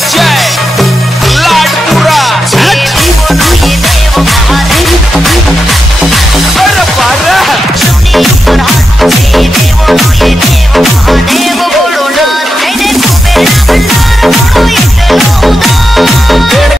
Yes.